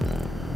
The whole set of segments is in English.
Uh...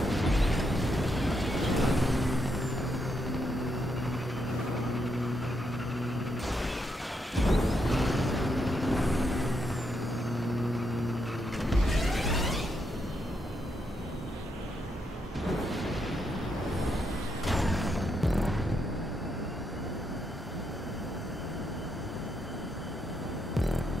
Yeah.